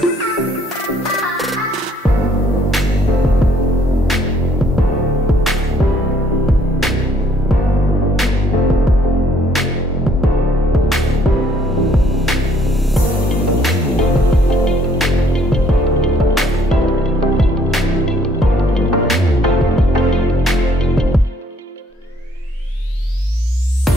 Yeah.